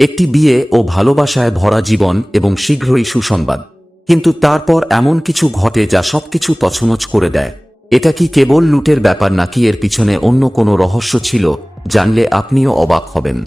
একটি বিয়ে ও ভালোবাসায় ভরা জীবন এবং শীঘ্রই সুসংবাদ। কিন্তু তারপর এমন কিছু ঘটে যা সবকিছু তছনছ করে দেয়। এটা কি কেবল লুটের ব্যাপার নাকি এর পিছনে অন্য কোনো রহস্য ছিল জানলে আপনিও অবাক হবেন।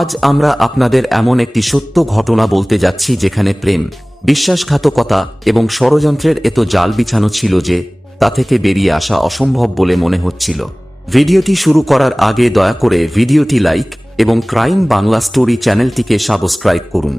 আজ আমরা আপনাদের এমন একটি সত্য ঘটনা বলতে যাচ্ছি যেখানে প্রেম, বিশ্বাসঘাতকতা এবং ষড়যন্ত্রের এত জাল বিছানো ছিল যে তা থেকে বেরিয়ে আসা অসম্ভব বলে মনে হচ্ছিল। ভিডিওটি শুরু করার আগে দয়া করে ভিডিওটি লাইক এবং ক্রাইম বাংলা স্টোরি চ্যানেলটিকে সাবস্ক্রাইব করুন।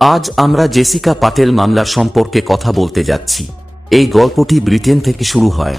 আজ আমরা জেসিকা পাটেল মামলার সম্পর্কে কথা বলতে যাচ্ছি। এই গল্পটি ব্রিটেন থেকে শুরু হয়।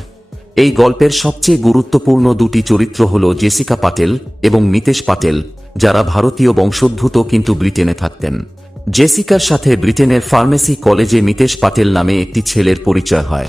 এই গল্পের সবচেয়ে গুরুত্বপূর্ণ দুটি চরিত্র হল জেসিকা পাটেল এবং মিতেশ পাটেল, যারা ভারতীয় বংশোদ্ভূত কিন্তু ব্রিটেনে থাকতেন। জেসিকার সাথে ব্রিটেনের ফার্মেসি কলেজে মিতেশ পাটেল নামে একটি ছেলের পরিচয় হয়।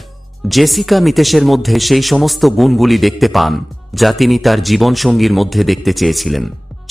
জেসিকা মিতেশের মধ্যে সেই সমস্ত গুণগুলি দেখতে পান, যা তিনি তার জীবনসঙ্গীর মধ্যে দেখতে চেয়েছিলেন।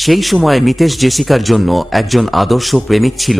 সেই সময় মিতেশ জেসিকার জন্য একজন আদর্শ প্রেমিক ছিল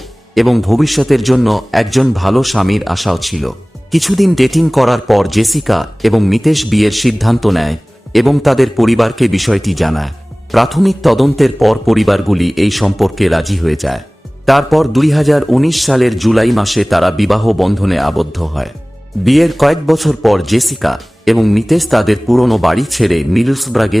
এবং ভবিষ্যতের জন্য একজন ভালো স্বামীর আশাও ছিল। কিছুদিন ডেটিং করার পর জেসিকা এবং মিতেশ বিয়ের সিদ্ধান্ত নেয় এবং তাদের পরিবারকে বিষয়টি জানায়। প্রাথমিক তদন্তের পর পরিবারগুলি এই সম্পর্কে রাজি হয়ে যায়। তারপর দুই হাজার উনিশ সালের জুলাই মাসে তারা বিবাহ বন্ধনে আবদ্ধ হয়। বিয়ের কয়েক বছর পর জেসিকা এবং মিতেশ তাদের পুরনো বাড়ি ছেড়ে মিলসব্রাগে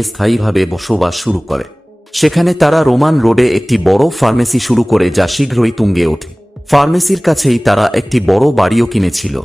স্থায়ীভাবে বসবাস শুরু করে। সেখানে তারা রোমান রোডে একটি বড় ফার্মেসি শুরু করে যা শীঘ্রই তুঙ্গে ওঠে। ফার্মেসির কাছেই তারা একটি বড় বাড়িও কিনেছিল।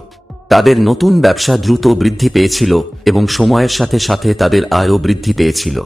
তাদের নতুন ব্যবসা দ্রুত বৃদ্ধি পেয়েছিল এবং সময়ের সাথে সাথে তাদের আয়ও বৃদ্ধি পেয়েছিল।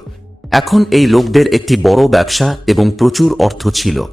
এখন এই লোকদের একটি বড় ব্যবসা এবং প্রচুর অর্থ ছিল।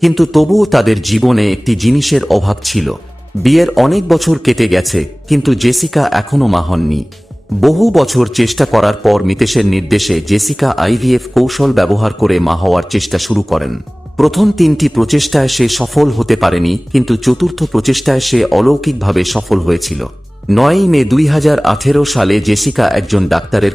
কিন্তু তবুও তাদের জীবনে একটি জিনিসের অভাব ছিল। বিয়ের অনেক বছর কেটে গেছে, কিন্তু জেসিকা এখনও মা হননি। বহু বছর চেষ্টা করার পর মিতেশের নির্দেশে জেসিকা আইভিএফ কৌশল ব্যবহার করে মা হওয়ার চেষ্টা শুরু করেন। প্রথম তিনটি প্রচেষ্টায় সে সফল হতে পারেনি, কিন্তু চতুর্থ প্রচেষ্টায় সে অলৌকিকভাবে সফল হয়েছিল। নয়ই মে দুই হাজার আঠেরো সালে জেসিকা একজন ডাক্তারের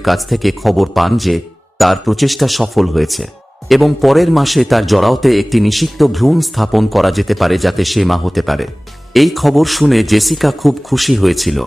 কাছ থেকে খবর পান যে তার প্রচেষ্টা সফল হয়েছে এবং পরের মাসে তার জরাওতে একটি নিষিক্ত ভ্রূণ স্থাপন করা যেতে পারে যাতে সে মা হতে পারে। এই খবর শুনে জেসিকা খুব খুশি হয়েছিল।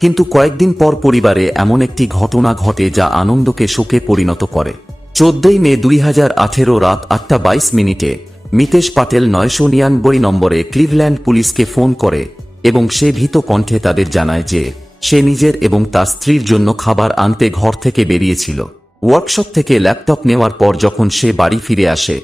কিন্তু কয়েকদিন পর পরিবারে এমন একটি ঘটনা ঘটে যা আনন্দকে শোকে পরিণত করে। চোদ্দই মে দুই হাজার আঠেরো রাত আটটা বাইশ মিনিটে মিতেশ পাটেল নয়শো নিরানব্বই নম্বরে ক্লিভল্যান্ড পুলিশকে ফোন করে এবং সে ভীত কণ্ঠে তাদের জানায় যে সে নিজের এবং তার স্ত্রীর জন্য খাবার আনতে ঘর থেকে বেরিয়েছিল। ওয়ার্কশপ থেকে ল্যাপটপ নেওয়ার পর যখন সে বাড়ি ফিরে আসে,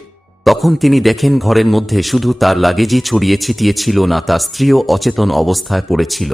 তখন তিনি দেখেন ঘরের মধ্যে শুধু তার লাগেজই ছড়িয়ে ছিটিয়ে ছিল না, তার স্ত্রীও অচেতন অবস্থায় পড়েছিল।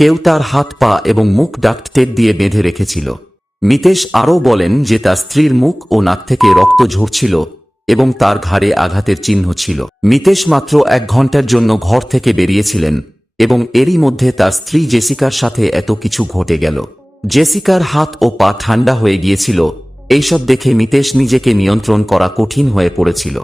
কেউ তার হাত পা এবং মুখ টেপ দিয়ে বেঁধে রেখেছিল। মিতেশ আরও বলেন যে তার স্ত্রীর মুখ ও নাক থেকে রক্ত ঝরছিল এবং তার ঘাড়ে আঘাতের চিহ্ন ছিল। মিতেশ মাত্র এক ঘণ্টার জন্য ঘর থেকে বেরিয়েছিলেন এবং এরই মধ্যে তার স্ত্রী জেসিকার সাথে এত কিছু ঘটে গেল। জেসিকার হাত ও পা ঠান্ডা হয়ে গিয়েছিল। এইসব দেখে মিতেশ নিজেকে নিয়ন্ত্রণ করা কঠিন হয়ে পড়েছিল।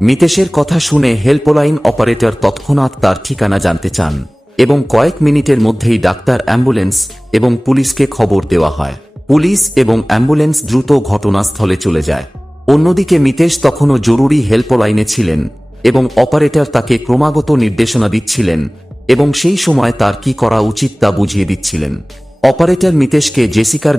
মিতেশের কথা শুনে হেল্পলাইন অপারেটর তৎক্ষণাৎ তার ঠিকানা জানতে চান। এবং কয়েক মিনিটের মধ্যেই ডাক্তার অ্যাম্বুলেন্স এবং পুলিশকে খবর দেওয়া হয়। পুলিশ এবং অ্যাম্বুলেন্স দ্রুত ঘটনাস্থলে চলে যায়। অন্যদিকে মিতেশ তখনও জরুরি হেল্পলাইনে ছিলেন এবং অপারেটর তাকে ক্রমাগত নির্দেশনা দিচ্ছিলেন এবং সেই সময় তার কি করা উচিত তা বুঝিয়ে দিচ্ছিলেন। অপারেটর মিতেশকে জেসিকার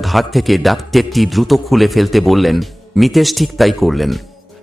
ঘাট থেকে ডাকটেপটি দ্রুত খুলে ফেলতে বললেন, মিতেশ ঠিক তাই করলেন।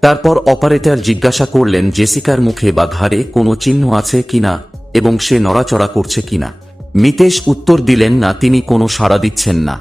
তারপর অপারেটর জিজ্ঞাসা করলেন, জেসিকার মুখে বা ঘাড়ে কোনো চিহ্ন আছে কিনা এবং সে নড়াচড়া করছে কিনা। মিতেশ উত্তর দিলেন, না, তিনি কোনো সাড়া দিচ্ছেন না।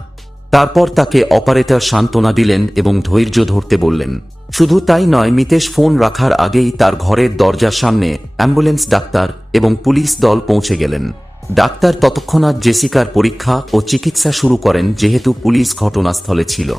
তারপর তাকে অপারেটর সান্ত্বনা দিলেন এবং ধৈর্য ধরতে বললেন, শুধু তাই নয়, মিতেশ ফোন রাখার আগেই তার ঘরের দরজার সামনে অ্যাম্বুলেন্স ডাক্তার এবং পুলিশ দল পৌঁছে গেলেন। ডাক্তার ততক্ষণাৎ জেসিকার পরীক্ষা ও চিকিৎসা শুরু করেন, যেহেতু পুলিশ ঘটনাস্থলে ছিল।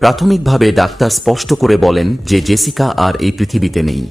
প্রাথমিকভাবে ডাক্তার স্পষ্ট করে বলেন যে জেসিকা আর এই পৃথিবীতে নেই।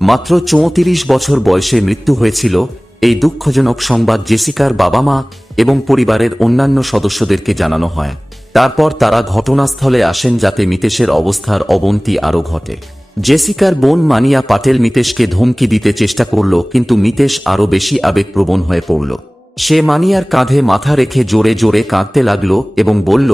মাত্র চৌত্রিশ বছর বয়সে মৃত্যু হয়েছিল এই দুঃখজনক সংবাদ জেসিকার বাবা মা এবং পরিবারের অন্যান্য সদস্যদেরকে জানানো হয়। তারপর তারা ঘটনাস্থলে আসেন যাতে মিতেশের অবস্থার অবনতি আরও ঘটে। জেসিকার বোন মানিয়া পাটেল মিতেশকে ধমকি দিতে চেষ্টা করল, কিন্তু মিতেশ আরও বেশি আবেগপ্রবণ হয়ে পড়ল। সে মানিয়ার কাঁধে মাথা রেখে জোরে জোরে কাঁদতে লাগল এবং বলল,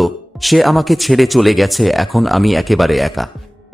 সে আমাকে ছেড়ে চলে গেছে, এখন আমি একেবারে একা।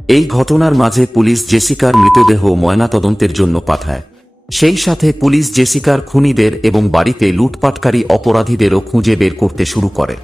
এই ঘটনার মাঝে পুলিশ জেসিকার মৃতদেহ ময়নাতদন্তের জন্য পাঠায়। সেই সাথে পুলিশ জেসিকার খুনিদের এবং বাড়িতে লুটপাটকারী অপরাধীদেরও খুঁজে বের করতে শুরু করে।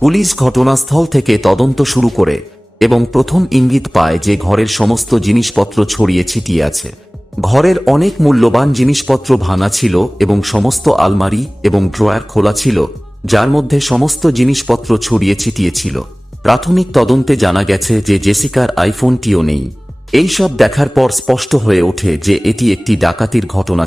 পুলিশ ঘটনাস্থল থেকে তদন্ত শুরু করে এবং প্রথম ইঙ্গিত পায় যে ঘরের সমস্ত জিনিসপত্র ছড়িয়ে ছিটিয়ে আছে। ঘরের অনেক মূল্যবান জিনিসপত্র ভাঙা ছিল এবং সমস্ত আলমারি এবং ড্রয়ার খোলা ছিল, যার মধ্যে সমস্ত জিনিসপত্র ছড়িয়ে ছিটিয়ে ছিল। প্রাথমিক তদন্তে জানা গেছে যে জেসিকার আইফোনটিও নেই। এই সব দেখার পর স্পষ্ট হয়ে ওঠে যে এটি একটি ডাকাতির ঘটনা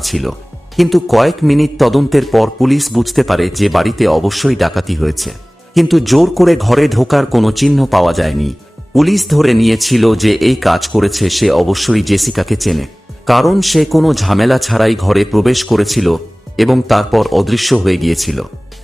ছিল। কিন্তু কয়েক মিনিট তদন্তের পর পুলিশ বুঝতে পারে যে বাড়িতে অবশ্যই ডাকাতি হয়েছে। কিন্তু জোর করে ঘরে ঢোকার কোনো চিহ্ন পাওয়া যায়নি। পুলিশ ধরে নিয়েছিল যে এই কাজ করেছে সে অবশ্যই জেসিকাকে চেনে। কারণ সে কোনো ঝামেলা ছাড়াই ঘরে প্রবেশ করেছিল এবং তারপর অদৃশ্য হয়ে গিয়েছিল।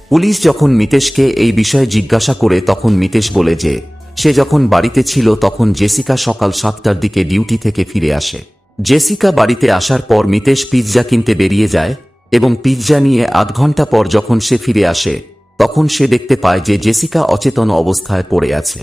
পুলিশ যখন মিতেশকে এই বিষয়ে জিজ্ঞাসা করে তখন মিতেশ বলে যে সে যখন বাড়িতে ছিল তখন জেসিকা সকাল সাতটার দিকে ডিউটি থেকে ফিরে আসে। জেসিকা বাড়িতে আসার পর মিতেশ পিৎজা কিনতে বেরিয়ে যায় এবং পিৎজা নিয়ে আধ ঘণ্টা পর যখন সে ফিরে আসে, তখন সে দেখতে পায় যে জেসিকা অচেতন অবস্থায় পড়ে আছে।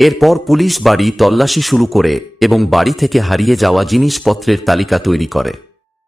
এরপর পুলিশ বাড়ি তল্লাশি শুরু করে এবং বাড়ি থেকে হারিয়ে যাওয়া জিনিসপত্রের তালিকা তৈরি করে।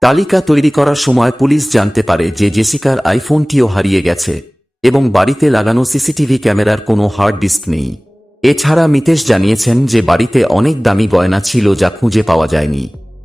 তালিকা তৈরি করার সময় পুলিশ জানতে পারে যে জেসিকার আইফোনটিও হারিয়ে গেছে এবং বাড়িতে লাগানো সিসিটিভি ক্যামেরার কোনো হার্ড ডিস্ক নেই। এছাড়া মিতেশ জানিয়েছেন যে বাড়িতে অনেক দামি গয়না ছিল যা খুঁজে পাওয়া যায়নি।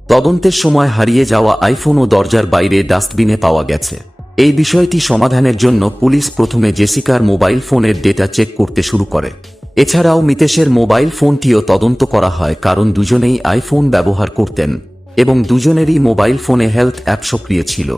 তদন্তের সময় হারিয়ে যাওয়া আইফোন ও দরজার বাইরে ডাস্টবিনে পাওয়া গেছে। এই বিষয়টি সমাধানের জন্য পুলিশ প্রথমে জেসিকার মোবাইল ফোনের ডেটা চেক করতে শুরু করে। এছাড়াও মিতেশের মোবাইল ফোনটিও তদন্ত করা হয়, কারণ দুজনেই আইফোন ব্যবহার করতেন এবং দুজনেরই মোবাইল ফোনে হেলথ অ্যাপ সক্রিয় ছিল।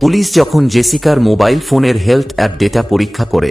পুলিশ যখন জেসিকার মোবাইল ফোনের হেলথ অ্যাপ ডেটা পরীক্ষা করে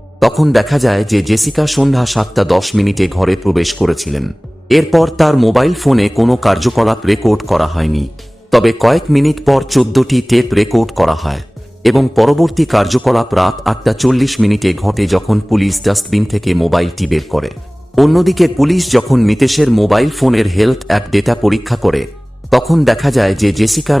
তখন দেখা যায় যে জেসিকা সন্ধ্যা সাতটা দশ মিনিটে ঘরে প্রবেশ করেছিলেন। এরপর তার মোবাইল ফোনে কোনো কার্যকলাপ রেকর্ড করা হয়নি। তবে কয়েক মিনিট পর চোদ্দটি টেপ রেকর্ড করা হয় এবং পরবর্তী কার্যকলাপ রাত আটটা চল্লিশ মিনিটে ঘটে যখন পুলিশ ডাস্টবিন থেকে মোবাইলটি বের করে। অন্যদিকে পুলিশ যখন মিতেশের মোবাইল ফোনের হেলথ অ্যাপ ডেটা পরীক্ষা করে, তখন দেখা যায় যে জেসিকার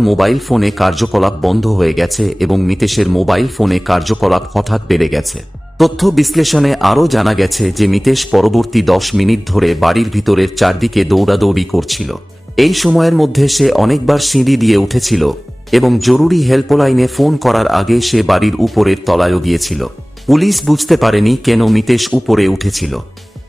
মোবাইল ফোনে কার্যকলাপ বন্ধ হয়ে গেছে এবং মিতেশের মোবাইল ফোনে কার্যকলাপ হঠাৎ বেড়ে গেছে। তথ্য বিশ্লেষণে আরও জানা গেছে যে মিতেশ পরবর্তী দশ মিনিট ধরে বাড়ির ভিতরের চারদিকে দৌড়াদৌড়ি করছিল। এই সময়ের মধ্যে সে অনেকবার সিঁড়ি দিয়ে উঠেছিল এবং জরুরি হেল্পলাইনে ফোন করার আগে সে বাড়ির উপরের তলায়ও গিয়েছিল। পুলিশ বুঝতে পারেনি কেন মিতেশ উপরে উঠেছিল।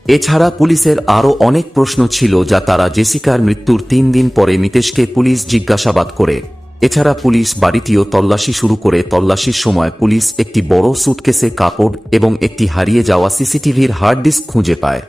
এছাড়া পুলিশের আরও অনেক প্রশ্ন ছিল যা তারা জেসিকার মৃত্যুর তিন দিন পরে মিতেশকে পুলিশ জিজ্ঞাসাবাদ করে। এছাড়া পুলিশ বাড়িটিও তল্লাশি শুরু করে তল্লাশির সময় পুলিশ একটি বড় সুটকেসে কাপড় এবং একটি হারিয়ে যাওয়া সিসিটিভির হার্ড ডিস্ক খুঁজে পায়।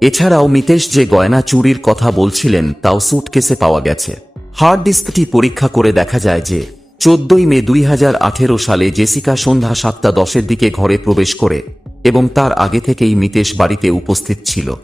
এছাড়াও মিতেশ যে গয়না চুরির কথা বলছিলেন, তাও সুটকেসে পাওয়া গেছে। হার্ড ডিস্কটি পরীক্ষা করে দেখা যায় যে, চোদ্দই মে দুই হাজার আঠেরো সালে জেসিকা সন্ধ্যা সাতটা দশের দিকে ঘরে প্রবেশ করে এবং তার আগে থেকেই মিতেশ বাড়িতে উপস্থিত ছিল।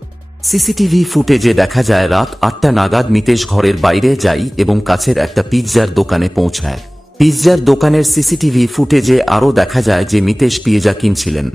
সিসিটিভি ফুটেজে দেখা যায় রাত আটটা নাগাদ মিতেশ ঘরের বাইরে যাই এবং কাছের একটা পিৎজার দোকানে পৌঁছায়। পিৎজার দোকানের সিসিটিভি ফুটেজে আরও দেখা যায় যে মিতেশ পিৎজা কিনছিলেন।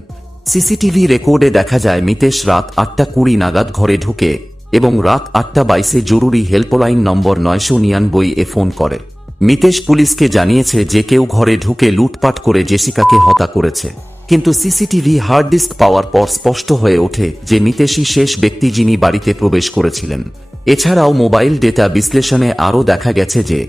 সিসিটিভি রেকর্ডে দেখা যায় মিতেশ রাত আটটা কুড়ি নাগাদ ঘরে ঢুকে এবং রাত আটটা বাইশে জরুরি হেল্পলাইন নম্বর নয়শো নিরানব্বই এ ফোন করে। মিতেশ পুলিশকে জানিয়েছে যে কেউ ঘরে ঢুকে লুটপাট করে জেসিকাকে হত্যা করেছে। কিন্তু সিসিটিভি হার্ড ডিস্ক পাওয়ার পর স্পষ্ট হয়ে ওঠে যে মিতেশই শেষ ব্যক্তি যিনি বাড়িতে প্রবেশ করেছিলেন। এছাড়াও মোবাইল ডেটা বিশ্লেষণে আরও দেখা গেছে যে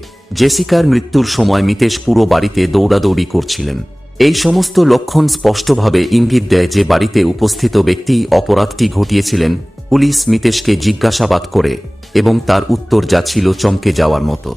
জেসিকার মৃত্যুর সময় মিতেশ পুরো বাড়িতে দৌড়াদৌড়ি করছিলেন। এই সমস্ত লক্ষণ স্পষ্টভাবে ইঙ্গিত দেয় যে বাড়িতে উপস্থিত ব্যক্তি অপরাধটি ঘটিয়েছিলেন, পুলিশ মিতেশকে জিজ্ঞাসাবাদ করে এবং তার উত্তর যা ছিল চমকে যাওয়ার মতো।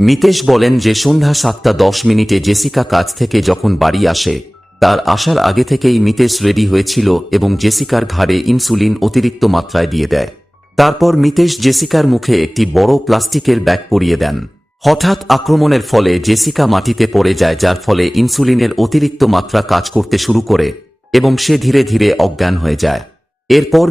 মিতেশ বলেন যে সন্ধ্যা সাতটা দশ মিনিটে জেসিকা কাজ থেকে যখন বাড়ি আসে তার আসার আগে থেকেই মিতেশ রেডি হয়েছিল এবং জেসিকার ঘাড়ে ইনসুলিন অতিরিক্ত মাত্রায় দিয়ে দেয়। তারপর মিতেশ জেসিকার মুখে একটি বড় প্লাস্টিকের ব্যাগ পরিয়ে দেন। হঠাৎ আক্রমণের ফলে জেসিকা মাটিতে পড়ে যায়, যার ফলে ইনসুলিনের অতিরিক্ত মাত্রা কাজ করতে শুরু করে এবং সে ধীরে ধীরে অজ্ঞান হয়ে যায়। এরপর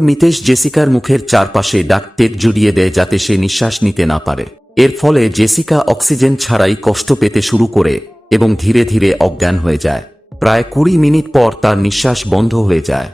মিতেশ জেসিকার মুখের চারপাশে ডাক টেপ জুড়িয়ে দেয় যাতে সে নিঃশ্বাস নিতে না পারে। এর ফলে জেসিকা অক্সিজেন ছাড়াই কষ্ট পেতে শুরু করে এবং ধীরে ধীরে অজ্ঞান হয়ে যায়। প্রায় কুড়ি মিনিট পর তার নিঃশ্বাস বন্ধ হয়ে যায়।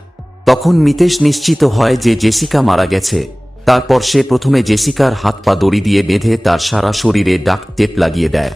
তখন মিতেশ নিশ্চিত হয় যে জেসিকা মারা গেছে। তারপর সে প্রথমে জেসিকার হাত পা দড়ি দিয়ে বেঁধে তার সারা শরীরে ডাক টেপ লাগিয়ে দেয়।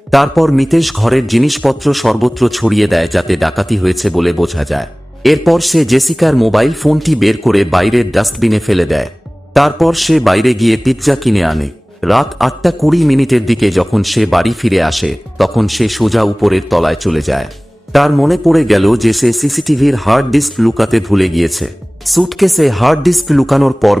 তারপর মিতেশ ঘরের জিনিসপত্র সর্বত্র ছড়িয়ে দেয় যাতে ডাকাতি হয়েছে বলে বোঝা যায়। এরপর সে জেসিকার মোবাইল ফোনটি বের করে বাইরের ডাস্টবিনে ফেলে দেয়। তারপর সে বাইরে গিয়ে পিৎজা কিনে আনে। রাত আটটা কুড়ি মিনিটের দিকে যখন সে বাড়ি ফিরে আসে, তখন সে সোজা উপরের তলায় চলে যায়। তার মনে পড়ে গেল যে সে সিসিটিভির হার্ড ডিস্ক লুকাতে ভুলে গিয়েছে। সুটকেসে হার্ড ডিস্ক লুকানোর পর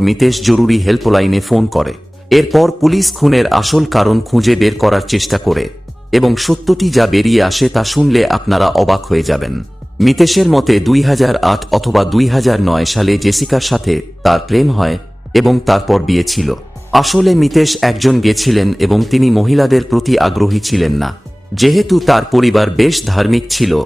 মিতেশ জরুরি হেল্পলাইনে ফোন করে। এরপর পুলিশ খুনের আসল কারণ খুঁজে বের করার চেষ্টা করে এবং সত্যটি যা বেরিয়ে আসে তা শুনলে আপনারা অবাক হয়ে যাবেন। মিতেশের মতে দুই হাজার আট অথবা দুই হাজার নয় সালে জেসিকার সাথে তার প্রেম হয় এবং তারপর বিয়ে ছিল। আসলে মিতেশ একজন গেছিলেন এবং তিনি মহিলাদের প্রতি আগ্রহী ছিলেন না। যেহেতু তার পরিবার বেশ ধার্মিক ছিল,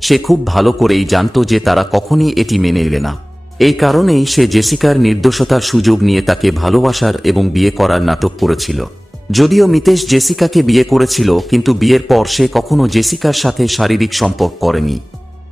সে খুব ভালো করেই জানত যে তারা কখনই এটি মেনে নেবে না। এই কারণেই সে জেসিকার নির্দোষতার সুযোগ নিয়ে তাকে ভালোবাসার এবং বিয়ে করার নাটক করেছিল। যদিও মিতেশ জেসিকাকে বিয়ে করেছিল, কিন্তু বিয়ের পর সে কখনো জেসিকার সাথে শারীরিক সম্পর্ক করেনি।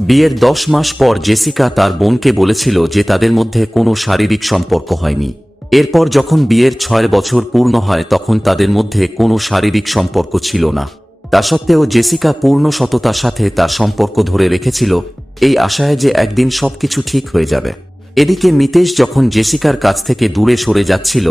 বিয়ের দশ মাস পর জেসিকা তার বোনকে বলেছিল যে তাদের মধ্যে কোনো শারীরিক সম্পর্ক হয়নি। এরপর যখন বিয়ের ছয় বছর পূর্ণ হয়, তখন তাদের মধ্যে কোনো শারীরিক সম্পর্ক ছিল না। তা সত্ত্বেও জেসিকা পূর্ণ সততার সাথে তার সম্পর্ক ধরে রেখেছিল এই আশায় যে একদিন সবকিছু ঠিক হয়ে যাবে। এদিকে মিতেশ যখন জেসিকার কাছ থেকে দূরে সরে যাচ্ছিল,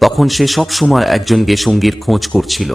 তখন সে সবসময় একজন গে সঙ্গীর খোঁজ করছিল।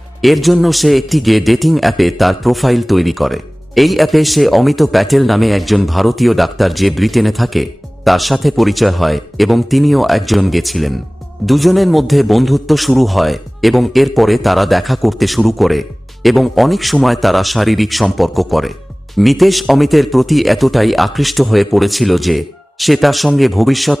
এর জন্য সে একটি গে ডেটিং অ্যাপে তার প্রোফাইল তৈরি করে। এই অ্যাপে সে অমিত প্যাটেল নামে একজন ভারতীয় ডাক্তার যে ব্রিটেনে থাকে, তার সাথে পরিচয় হয় এবং তিনিও একজন গেছিলেন। দুজনের মধ্যে বন্ধুত্ব শুরু হয় এবং এরপরে তারা দেখা করতে শুরু করে এবং অনেক সময় তারা শারীরিক সম্পর্ক করে। মিতেশ অমিতের প্রতি এতটাই আকৃষ্ট হয়ে পড়েছিল যে, সে তার সঙ্গে ভবিষ্যৎ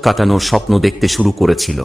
কাটানোর স্বপ্ন দেখতে শুরু করেছিল।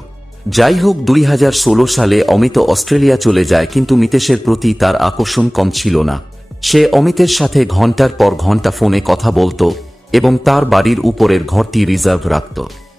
যাই হোক, দুই হাজার ষোলো সালে অমিত অস্ট্রেলিয়া চলে যায়, কিন্তু মিতেশের প্রতি তার আকর্ষণ কম ছিল না। সে অমিতের সাথে ঘণ্টার পর ঘণ্টা ফোনে কথা বলতো এবং তার বাড়ির উপরের ঘরটি রিজার্ভ রাখত,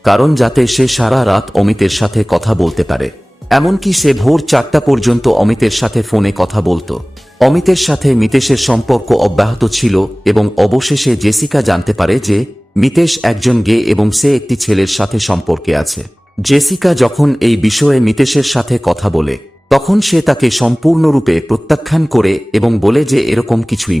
কারণ যাতে সে সারা রাত অমিতের সাথে কথা বলতে পারে। এমনকি সে ভোর চারটা পর্যন্ত অমিতের সাথে ফোনে কথা বলতো। অমিতের সাথে মিতেশের সম্পর্ক অব্যাহত ছিল এবং অবশেষে জেসিকা জানতে পারে যে, মিতেশ একজন গে এবং সে একটি ছেলের সাথে সম্পর্কে আছে। জেসিকা যখন এই বিষয়ে মিতেশের সাথে কথা বলে, তখন সে তাকে সম্পূর্ণরূপে প্রত্যাখ্যান করে এবং বলে যে এরকম কিছুই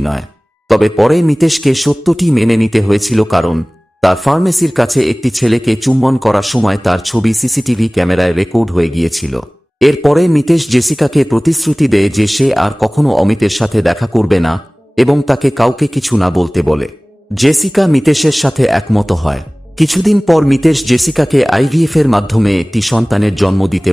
নয়। তবে পরে মিতেশকে সত্যটি মেনে নিতে হয়েছিল কারণ, তার ফার্মেসির কাছে একটি ছেলেকে চুম্বন করার সময় তার ছবি সিসিটিভি ক্যামেরায় রেকর্ড হয়ে গিয়েছিল। এরপরে মিতেশ জেসিকাকে প্রতিশ্রুতি দেয় যে সে আর কখনো অমিতের সাথে দেখা করবে না এবং তাকে কাউকে কিছু না বলতে বলে। জেসিকা মিতেশের সাথে একমত হয়। কিছুদিন পর মিতেশ জেসিকাকে আইভিএফ এর মাধ্যমে একটি সন্তানের জন্ম দিতে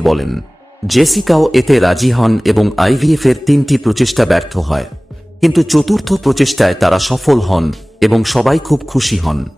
বলেন। জেসিকাও এতে রাজি হন এবং আইভিএফ এর তিনটি প্রচেষ্টা ব্যর্থ হয়। কিন্তু চতুর্থ প্রচেষ্টায় তারা সফল হন এবং সবাই খুব খুশি হন।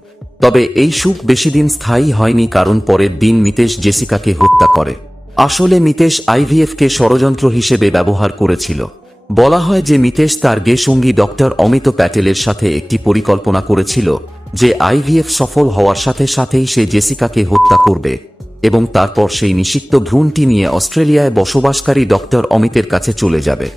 তবে এই সুখ বেশিদিন স্থায়ী হয়নি কারণ পরের দিন মিতেশ জেসিকাকে হত্যা করে। আসলে মিতেশ আইভিএফকে ষড়যন্ত্র হিসেবে ব্যবহার করেছিল। বলা হয় যে মিতেশ তার গে সঙ্গী ডক্টর অমিত প্যাটেলের সাথে একটি পরিকল্পনা করেছিল, যে আইভিএফ সফল হওয়ার সাথে সাথেই সে জেসিকাকে হত্যা করবে এবং তারপর সেই নিষিক্ত ভ্রূণটি নিয়ে অস্ট্রেলিয়ায় বসবাসকারী ডক্টর অমিতের কাছে চলে যাবে।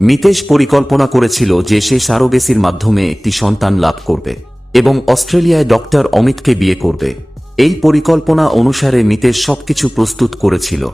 মিতেশ পরিকল্পনা করেছিল যে সে সারোগেসির মাধ্যমে একটি সন্তান লাভ করবে এবং অস্ট্রেলিয়ায় ডক্টর অমিতকে বিয়ে করবে। এই পরিকল্পনা অনুসারে মিতেশ সবকিছু প্রস্তুত করেছিল।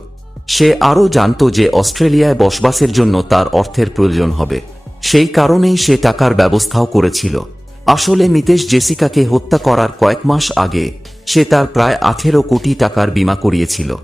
সে আরও জানত যে অস্ট্রেলিয়ায় বসবাসের জন্য তার অর্থের প্রয়োজন হবে। সেই কারণেই সে টাকার ব্যবস্থাও করেছিল। আসলে মিতেশ জেসিকাকে হত্যা করার কয়েক মাস আগে সে তার প্রায় আঠেরো কোটি টাকার বীমা করিয়েছিল।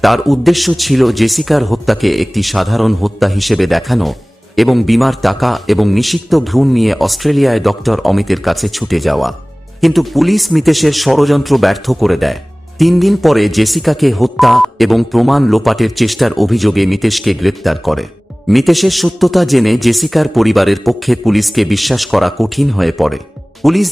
তার উদ্দেশ্য ছিল জেসিকার হত্যাকে একটি সাধারণ হত্যা হিসেবে দেখানো এবং বিমার টাকা এবং নিষিক্ত ভ্রূণ নিয়ে অস্ট্রেলিয়ায় ডক্টর অমিতের কাছে ছুটে যাওয়া। কিন্তু পুলিশ মিতেশের ষড়যন্ত্র ব্যর্থ করে দেয়। তিন দিন পরে জেসিকাকে হত্যা এবং প্রমাণ লোপাটের চেষ্টার অভিযোগে মিতেশকে গ্রেপ্তার করে। মিতেশের সত্যতা জেনে জেসিকার পরিবারের পক্ষে পুলিশকে বিশ্বাস করা কঠিন হয়ে পড়ে। পুলিশ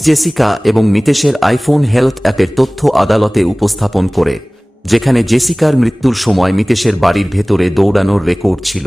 জেসিকা এবং মিতেশের আইফোন হেলথ অ্যাপের তথ্য আদালতে উপস্থাপন করে, যেখানে জেসিকার মৃত্যুর সময় মিতেশের বাড়ির ভেতরে দৌড়ানোর রেকর্ড ছিল।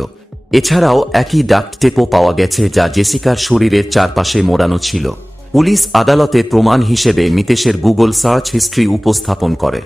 এছাড়াও একই ডাক্ট টেপও পাওয়া গেছে যা জেসিকার শরীরের চারপাশে মোড়ানো ছিল। পুলিশ আদালতে প্রমাণ হিসেবে মিতেশের গুগল সার্চ হিস্ট্রি উপস্থাপন করে।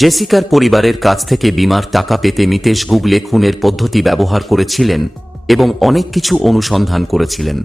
জেসিকার পরিবারের কাছ থেকে বিমার টাকা পেতে মিতেশ গুগলে খুনের পদ্ধতি ব্যবহার করেছিলেন এবং অনেক কিছু অনুসন্ধান করেছিলেন।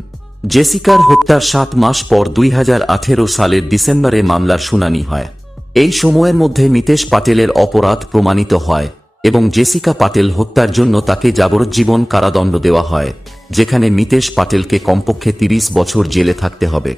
জেসিকার হত্যার সাত মাস পর দুই হাজার আঠেরো সালের ডিসেম্বরে মামলার শুনানি হয়। এই সময়ের মধ্যে মিতেশ পাটেলের অপরাধ প্রমাণিত হয় এবং জেসিকা পাটেল হত্যার জন্য তাকে যাবজ্জীবন কারাদণ্ড দেওয়া হয়, যেখানে মিতেশ পাটেলকে কমপক্ষে তিরিশ বছর জেলে থাকতে হবে।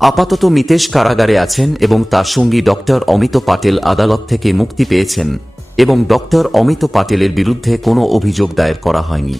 আপাতত মিতেশ কারাগারে আছেন এবং তার সঙ্গী ডক্টর অমিত পাটেল আদালত থেকে মুক্তি পেয়েছেন এবং ডক্টর অমিত পাটেলের বিরুদ্ধে কোনো অভিযোগ দায়ের করা হয়নি।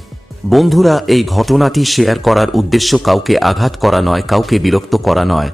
বন্ধুরা, এই ঘটনাটি শেয়ার করার উদ্দেশ্য কাউকে আঘাত করা নয়, কাউকে বিরক্ত করা নয়।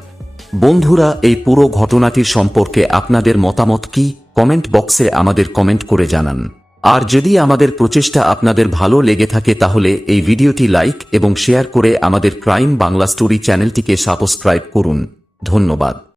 বন্ধুরা, এই পুরো ঘটনাটির সম্পর্কে আপনাদের মতামত কি? কমেন্ট বক্সে আমাদের কমেন্ট করে জানান। আর যদি আমাদের প্রচেষ্টা আপনাদের ভালো লেগে থাকে তাহলে এই ভিডিওটি লাইক এবং শেয়ার করে আমাদের ক্রাইম বাংলা স্টোরি চ্যানেলটিকে সাবস্ক্রাইব করুন। ধন্যবাদ।